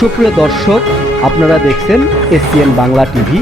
সুপ্রিয় দর্শক, আপনারা দেখছেন এসপিএন বাংলা টিভি।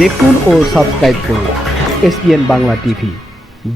দেখুন ও সাবস্ক্রাইব করুন এসপিএন বাংলা টিভি।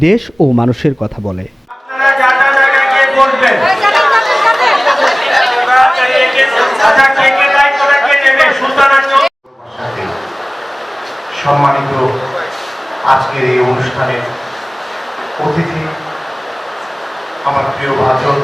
দেশ ও মানুষের কথা বলে। সম্মানিত আজকের এই অনুষ্ঠানের অতিথি, আমার প্রিয় ভাজন,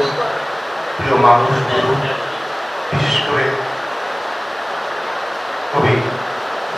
প্রিয় মানুষ বিশেষ করে কবি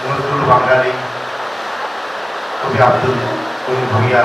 নজরুল বাঙালি কবি আব্দুল করিম ভূঁইয়া,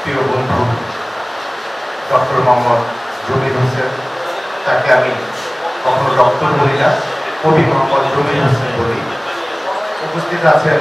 প্রিয় বন্ধু ডক্টর মোহাম্মদ জমির হোসেন, তাকে আমি কখনো ডক্টর বলি না, কবি মোহাম্মদ জমির হোসেন বলি। উপস্থিত আছেন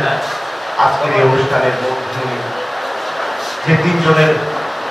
আজকের এই অনুষ্ঠানের মধ্যে যে তিনজনের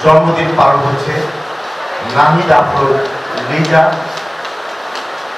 জন্মদিন পালন হচ্ছে, নাহিদ আফরোজ, লিজা,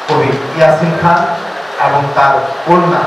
কবি ইয়াসিন খান এবং তার কন্যা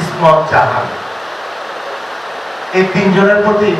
ইসমত জাহান। এই তিনজনের প্রতি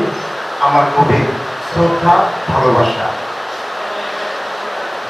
আমার গভীর শ্রদ্ধা, ভালোবাসা।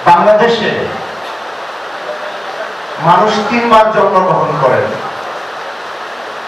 বাংলাদেশে মানুষ তিনবার জন্মগ্রহণ করেন।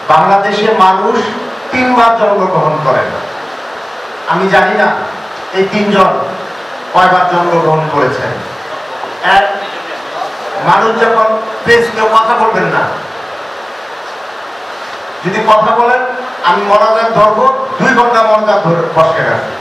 বাংলাদেশে মানুষ তিনবার জন্মগ্রহণ করেন। আমি জানি না এই তিনজন কয়বার জন্মগ্রহণ করেছেন। মানুষ যখন প্রেস কেউ কথা বলবেন না, যদি কথা বলেন, আমি মনোজাত ধরবো, দুই ঘণ্টা মনোজাত ধরে বসে গেছে।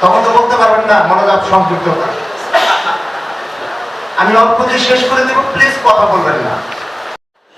তখন তো বলতে পারবেন না মনোজাত সংযুক্ত আমি অল্প দিয়ে শেষ করে দেবো, প্লিজ কথা বলবেন না।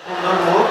সুন্দর মুখ।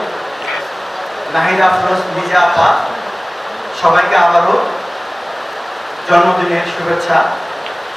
নাহিদ আফরোজ লিজা আপা, সবাইকে আবারও জন্মদিনের শুভেচ্ছা।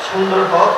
সুন্দর হোক।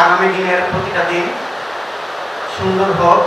আগামী দিনের প্রতিটা দিন সুন্দর হোক,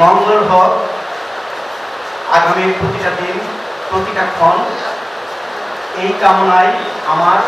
মঙ্গল হোক আগামীর প্রতিটা দিন, প্রতিটা ক্ষণ, এই কামনায় আমার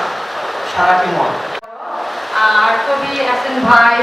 সারাটি মন। আর কবি আছেন ভাই।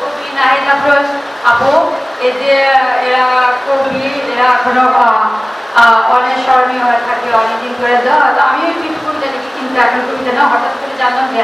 কবি আপু, এই যে এরা কবি, এরা এখনও অনেক স্মরণীয় হয়ে থাকে, অনেকদিন ধরে। দেওয়া তো কিন্তু এখন কবিতা না হঠাৎ করে জানলাম যে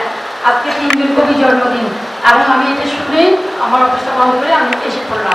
আজকে তিনজন কবি জন্মদিন। এবং আমি এটা শুনেই আমার অবস্থা বন্ধ করে আমি এসে পড়লাম।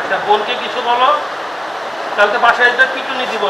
আচ্ছা বোনকে কিছু বলো? তাহলে তো বাসায় যেতে পিটুনি দিব।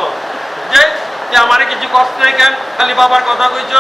যে যে আমারে কিছু কষ্ট নেই কেন? খালি বাবার কথা কইছ?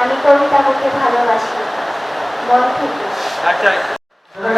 আমি কবিতাকে ভালোবাসি। মন থেকে আচ্ছা।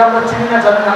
আমরা চিনি না জানি না।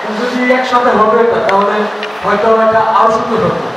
কিন্তু যদি একসাথে হবে তাহলে হয়তো এটা আরও সুন্দর হতো।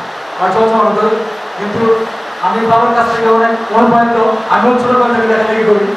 চলছে আমাদের কিন্তু আমি বাবার কাছ থেকে অনেক অনুপ্রাণিত। আমিও থেকে লেখালেখি করি।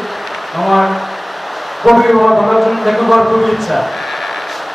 আমার কবি হওয়ার ভাবার জন্য খুবই ইচ্ছা।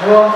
এবং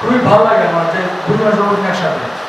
খুবই ভালো লাগে আমার যে দুজনের জন্মদিন একসাথে।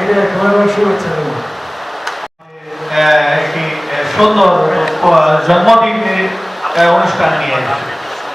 এটা একটি সুন্দর আহ, জন্মদিনের অনুষ্ঠান নিয়ে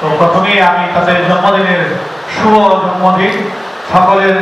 তো প্রথমেই আমি তাদের জন্মদিনের শুভ জন্মদিন। সকলের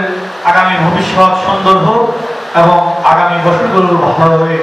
আগামী ভবিষ্যৎ সুন্দর হোক। এবং আগামী বছরগুলো ভালোভাবে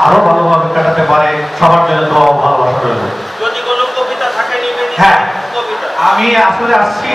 আরও ভালোভাবে কাটাতে পারে সবার জন্য দোয়া ভালোবাসা রইল যদি কোনো কবিতা থাকে হ্যাঁ। কবিতা আমি আসলে আসছি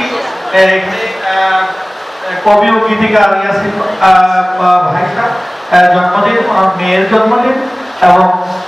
কবি ও গীতিকার ইয়াসিন আহ, জন্মদিন আমার মেয়ের জন্মদিন এবং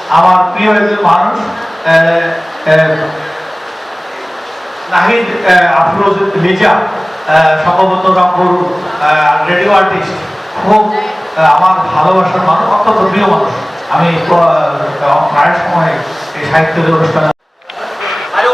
আমার প্রিয় একজন মানুষ নাহিদ আফরোজ লিজা সম্ভবত রংপুর রেডিও আর্টিস্ট খুব আমার ভালোবাসার মানুষ অত্যন্ত প্রিয় মানুষ। আমি প্রায় সময় এই সাহিত্যের অনুষ্ঠানে আরে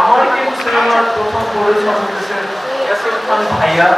আমার কিন্তু সিনেমার প্রথম পরিচয় হচ্ছে ইয়াসির খান ভাইয়া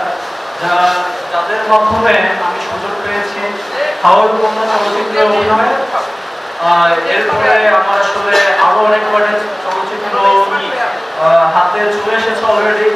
যা যাদের মাধ্যমে আমি সুযোগ পেয়েছি হাওয়ার বন্ধন চলচ্চিত্র অভিনয় এরপরে আমার আসলে আরও অনেক কয়টা চলচ্চিত্র হাতে চলে এসেছে অলরেডি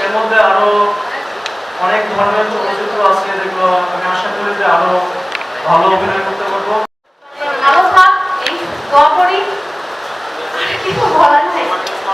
এর মধ্যে আরও অনেক ধরনের চলচ্চিত্র আছে যেগুলো আমি আশা করি যে আরও ভালো অভিনয় করতে পারব আরও ভাব এই দোয়া করি আর কিছু বলার নেই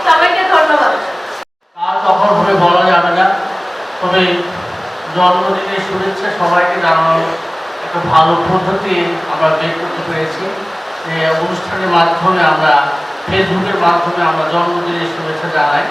সবাইকে ধন্যবাদ আর কখন হবে বলা যাবে না তবে জন্মদিনের শুভেচ্ছা সবাইকে জানানোর একটা ভালো পদ্ধতি আমরা বের করতে পেরেছি। যে অনুষ্ঠানের মাধ্যমে আমরা, ফেসবুকের মাধ্যমে আমরা জন্মদিনের শুভেচ্ছা জানাই।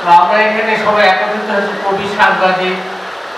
তো আমরা এখানে সবাই একত্রিত হয়েছি কবি, সাংবাদিক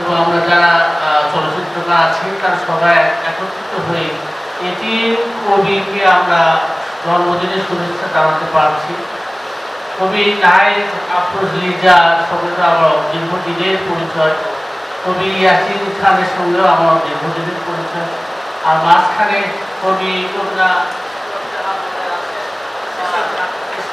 এবং আমরা যারা চলচ্চিত্রকার আছি, তারা সবাই একত্রিত হয়ে এটি কবিকে আমরা জন্মদিনের শুভেচ্ছা জানাতে পারছি। কবি নাইট আফরোজ লিজা সঙ্গে তো আমার দীর্ঘদিনের পরিচয়। কবি ইয়াসিন খানের সঙ্গেও আমার দীর্ঘদিনের পরিচয়। আর মাঝখানে কবি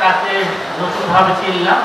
তাকে নতুনভাবে চিনলাম।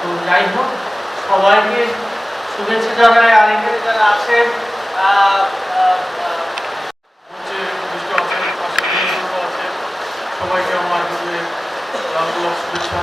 তো যাই হোক, সবাইকে শুভেচ্ছা জানাই। আর এখানে যারা আছেন সবাইকে আমার শুভেচ্ছা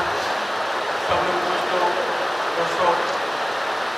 সামনে উপস্থিত দর্শক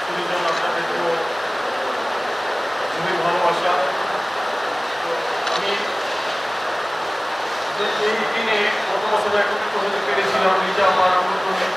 সুবিজন আপনাদেরকেও খুবই ভালোবাসা তো আমি যে এই দিনে গত বছর পেরেছিলাম এটা আমার আমন্ত্রণে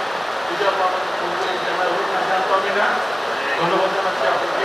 এটা আমার করে জানাই হোক না ধন্যবাদ আপনাকে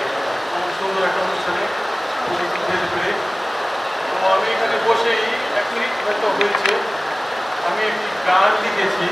আমার একটা অনুষ্ঠানে। তো আমি এখানে বসেই এক মিনিট হয়েছে। আমি একটি গান লিখেছি।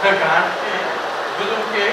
হ্যাঁ, গানটি দুজনকে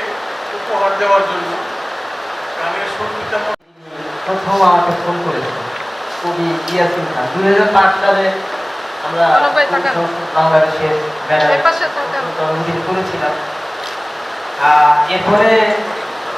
উপহার দেওয়ার জন্য। গানের প্রথম আমাকে ফোন করেছিল কবি হাজার সালে আমরা অনুভব থাকা। সংস্কৃত বাংলাদেশের ব্যানারে এর পাশে থাকা। জন্মদিন করেছিলাম। আহ, এরপরে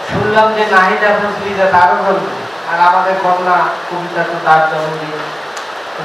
শুনলাম যে নাহিদা ফজলিদা তারও জন্মদিন আর আমাদের কন্যা কবিতা তো তার জন্মদিন।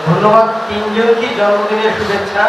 ধন্যবাদ তিনজনকে জন্মদিনের শুভেচ্ছা।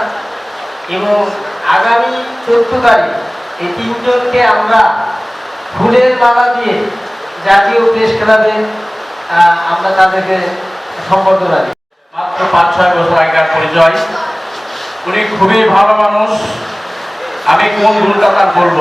এবং আগামী চোদ্দ তারিখ এই তিনজনকে আমরা ফুলের মালা দিয়ে জাতীয় প্রেস ক্লাবে আমরা তাদেরকে সম্বর্ধনা দিই। মাত্র পাঁচ, ছয় বছর আগেকার পরিচয়। উনি খুবই ভালো মানুষ। আমি কোন ভুলটা তার বলব?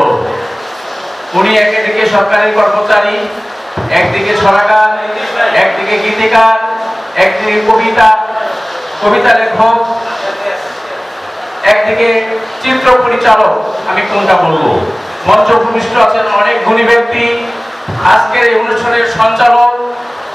উনি একদিকে সরকারি কর্মচারী, একদিকে সরাকার একদিকে গীতিকার, একদিকে কবিতা কবিতা লেখক, একদিকে চিত্র পরিচালক। আমি কোনটা বলব? মঞ্চ ভূমিষ্ঠ আছেন অনেক গুণী ব্যক্তি। আজকের এই অনুষ্ঠানের সঞ্চালক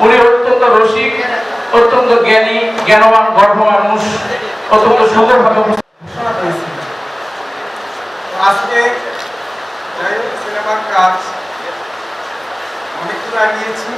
উনি অত্যন্ত রসিক। অত্যন্ত জ্ঞানী, জ্ঞানবান গর্ভ মানুষ, অত্যন্ত ঘোষণা করেছি আজকে সিনেমার কাজ অনেক দূর আগিয়েছি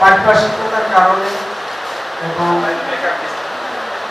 পারিপার্শ্বিকতার কারণে এবং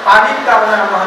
পানির কারণে আমরা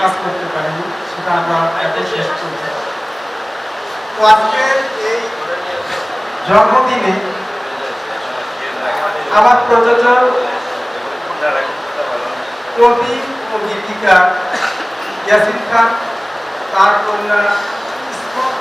কাজ করতে পারিনি, সেটা আমরা এখন শেষ করতে তো আজকে এই জন্মদিনে আমার প্রযোজক কবি ও গীতিকার ইয়াসিন খান, তার কন্যা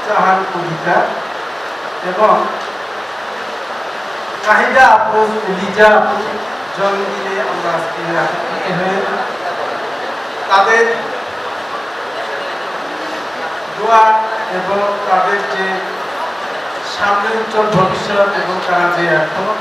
জাহান কবিতা এবং নাহিদা আফরোজ লিজা জন্মদিনে আমরা আজকে তাদের দোয়া এবং তাদের যে সামনের উজ্জ্বল ভবিষ্যৎ এবং তারা যে এখন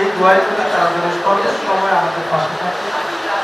এই আমাদের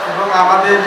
এবং আমাদের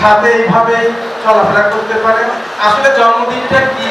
সাথে এইভাবেই চলাফেরা করতে আসলে জন্মদিনটা কি?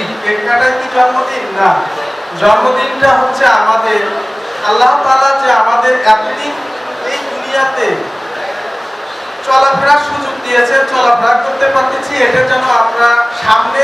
কি জন্মদিন? না। জন্মদিনটা হচ্ছে আমাদের, আল্লাহ তাআলা যে আমাদের এতদিন এই দুনিয়াতে চলাফেরার সুযোগ দিয়েছে চলাফেরা করতে পারতেছি। এটা যেন আমরা সামনে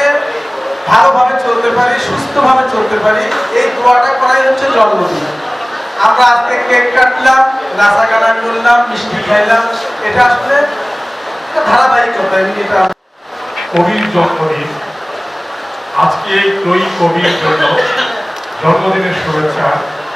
ভালোভাবে চলতে পারি, সুস্থভাবে চলতে পারি, এই দোয়াটা করাই হচ্ছে জন্মদিন। আমরা আজকে কেক কাটলাম নাচা গানা করলাম, মিষ্টি খাইলাম, এটা আসলে ধারাবাহিকতা এমনি এটা কবির জন্মদিন। আজকে এই ত্রয়ী কবির জন্য জন্মদিনের শুভেচ্ছা,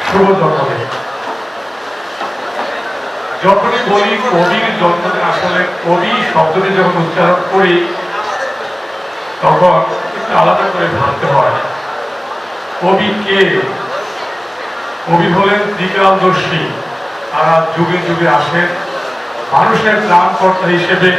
শুভ জন্মদিন। যখনই বলি কবির জন্মদিন, আসলে কবি শব্দটি যখন উচ্চারণ করি তখন আলাদা করে ভাবতে হয়, কবি কে? কবি হলেন দিগালদর্শী তারা যুগে যুগে আসেন। মানুষের ত্রাণকর্তা হিসেবে,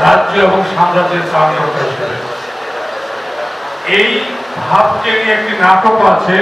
রাজ্য এবং সাম্রাজ্যের ত্রাণকর্তা হিসেবে। এই ভাবকে নিয়ে একটি নাটক আছে,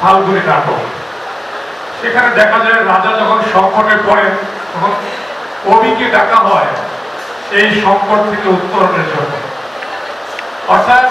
ফাল্গুনি নাটক। সেখানে দেখা যায় রাজা যখন সংকটে পড়েন, তখন কবিকে ডাকা হয়? সেই সংকট থেকে উত্তরণের জন্য। অর্থাৎ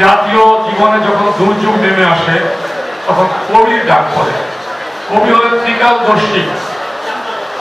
জাতীয় জীবনে যখন দুর্যোগ নেমে আসে, তখন কবির ডাক পড়ে। কবি হলেন ত্রিকালদর্শী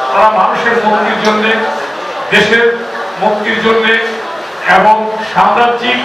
তারা মানুষের মুক্তির জন্যে, দেশের মুক্তির জন্যে এবং সাম্রাজ্যিক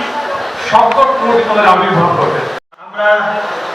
সংকট মুহূর্তে তাদের আবির্ভাব করবে আমরা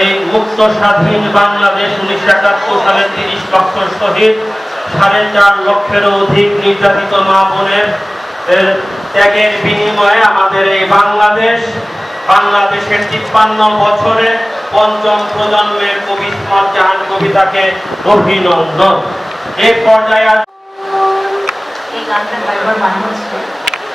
এই মুক্ত স্বাধীন বাংলাদেশ উনিশশো একাত্তর সালে তিরিশ লক্ষ শহীদ, সাড়ে চার লক্ষেরও অধিক নির্যাতিত মা বোনের ত্যাগের বিনিময়ে আমাদের এই বাংলাদেশ, বাংলাদেশের তিপ্পান্ন বছরে পঞ্চম প্রজন্মের কবি জাহান কবিতাকে অভিনন্দন। এই পর্যায়ে মানে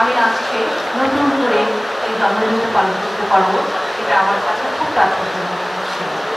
আমি আজকে নতুন করে এই জন্মদিনটা পালন করতে পারব। এটা আমার কাছে খুব তাৎপর্য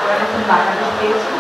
আমরা নতুন বাংলাদেশ পেয়েছি।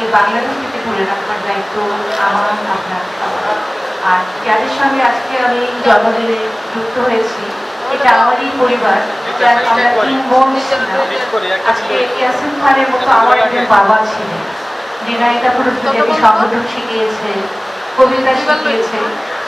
এই বাংলাদেশকে ধরে রাখবার দায়িত্ব আমার, আপনার। আর যাদের সঙ্গে আজকে আমি জন্মদিনে যুক্ত হয়েছি এটা আমারই পরিবার আমরা তিন বোন আজকে ইয়াসিন খানের মতো আমার একজন বাবা ছিলেন। যিনি এটা পুরো বিজেপি সংগঠন শিখিয়েছে কবিতা শিখিয়েছে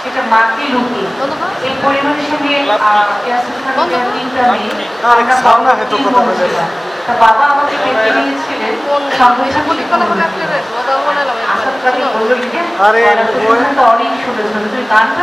সেটা মাকে লুকিয়ে এই পরিবারের সঙ্গে ইয়াসিন খানের তিনটা মেয়ে আমরা বাবা আমাকে ডেকে নিয়েছিলেন সংগঠন আসাদ কাকে বললেন যে তো অনেক শুনেছেন তুই গানটা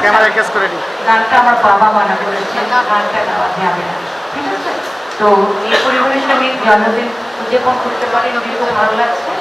গানটা আমার বাবা মানা করেছে গানটা গাওয়া যাবে না ঠিক আছে? তো এই পরিবারের সঙ্গে জন্মদিন উদযাপন করতে পারি নিজে খুব ভালো লাগছে।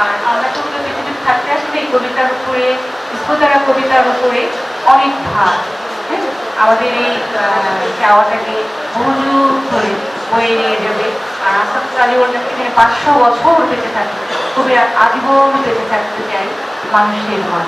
আর আমরা তো পৃথিবীতে থাকতে আসলে এই কবিতার উপরে কবিতার উপরে অনেক ভাব। হ্যাঁ? আমাদের এই চাওয়াটাকে বহুযুগ ধরে বয়ে নিয়ে যাবে। পাঁচশো বছর বেঁচে কবি আজীবন বেঁচে থাকতে চাই মানুষের মন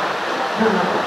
ধন্যবাদ।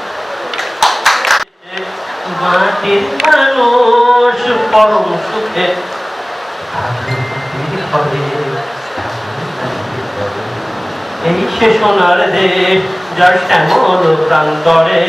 মাটির মানুষ পরম সুখে। এই সে সোনার দেশ যার শ্যামল প্রান্তরে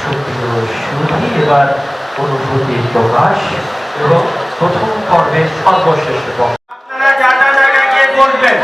সুপ্রিয় এবার অনুভূতির প্রকাশ এবং প্রথম পর্বে সর্বশেষ আপনারা যা যা জায়গায় গিয়ে বলবেন।